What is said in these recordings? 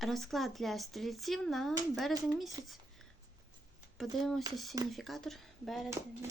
Розклад для стрільців на березень місяць. Подивимося сигніфікатор березень.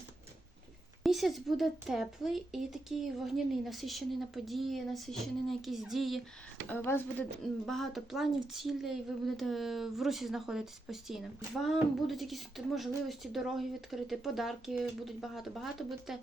Місяць буде теплий і такий вогняний, насищений на події, насищений на якісь дії. Е, У вас буде багато планів, цілей, ви будете в русі знаходитись постійно. Вам будуть якісь можливості, дороги відкрити, подарки будуть багато. Багато будете е,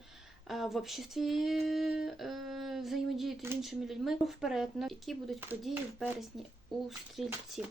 в обществі е, взаємодіяти з іншими людьми. Рух вперед, на які будуть події в березні у стрільців.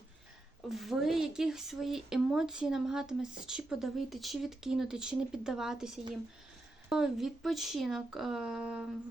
Ви яких свої емоції намагатиметесь чи подавити, чи відкинути, чи не піддаватися їм. Відпочинок, е,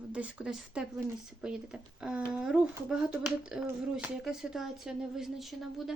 десь кудись в тепле місце поїдете. Е, Рух багато буде е, в русі, яка ситуація невизначена буде.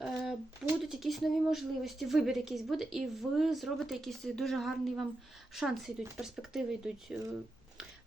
Е, Будуть якісь нові можливості, вибір якийсь буде, і ви зробите якийсь дуже гарний вам шанси йдуть, перспективи йдуть. Е,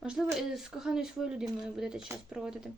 Можливо, з коханою своєю людиною будете час проводити.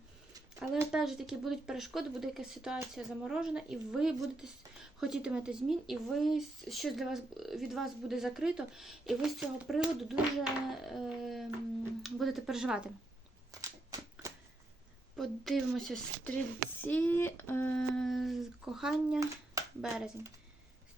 Але же таки будуть перешкоди, буде якась ситуація заморожена, і ви будете хотітимете змін, і ви щось для вас від вас буде закрито, і ви з цього приводу дуже е, будете переживати. Подивимося, стрільці, е, кохання, березень.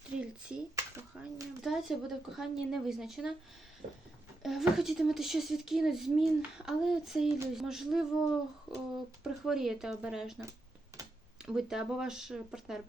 Стрільці, кохання. Ситуація буде в коханні не визначена. Е, Ви хотітимете щось відкинути, змін, але це ілюзія. Можливо, прихворієте обережно. Будьте, або ваш партнер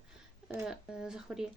е, е, захворіє.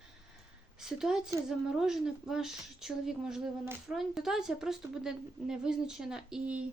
Ситуація заморожена, ваш чоловік, можливо, на фронті. Ситуація просто буде невизначена і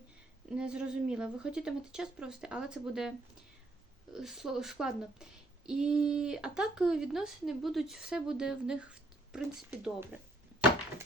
незрозуміла. Ви хотітимете час провести, але це буде складно. І а так е, відносини будуть, все буде в них в принципі добре.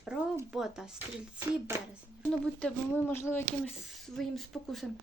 Робота, стрільці, березень. Ну, будьте, бо ви, можливо, якимось своїм спокусом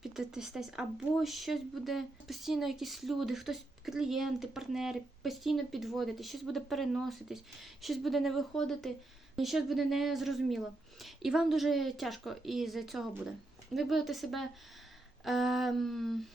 піддатись, або щось буде постійно якісь люди, хтось клієнти, партнери, постійно підводити, щось буде переноситись, щось буде не виходити, і щось буде незрозуміло. І вам дуже тяжко із-за цього буде. Ви будете себе ем,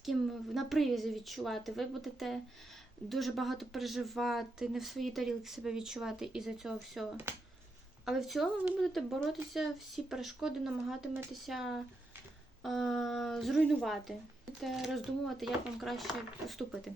таким на привізі відчувати. Ви будете дуже багато переживати, не в своїй тарілці себе відчувати із-за цього всього. Але в цілому ви будете боротися, всі перешкоди намагатиметеся е, зруйнувати. Будете роздумувати, як вам краще поступити.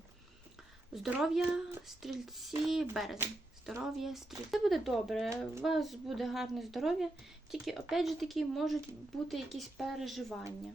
Здоров'я, стрільці, березень. Здоров'я, стрільці. Це буде добре, у вас буде гарне здоров'я, тільки, опять же таки, можуть бути якісь переживання.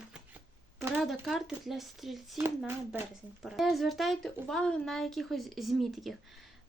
Порада карти для стрільців на березень. Порада. Звертайте увагу на якихось змі таких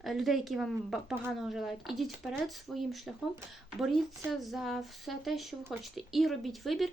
е, людей, які вам поганого желають. Ідіть вперед своїм шляхом, боріться за все те, що ви хочете. І робіть вибір.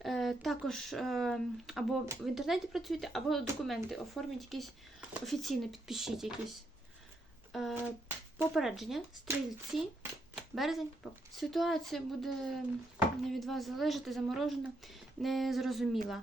Е, Також е, або в інтернеті працюйте, або документи оформіть якісь офіційно, підпишіть якісь. Попередження, стрільці, березень. Ситуація буде не від вас залежати, заморожена, незрозуміла.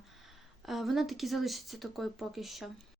Е, Вона таки залишиться такою поки що.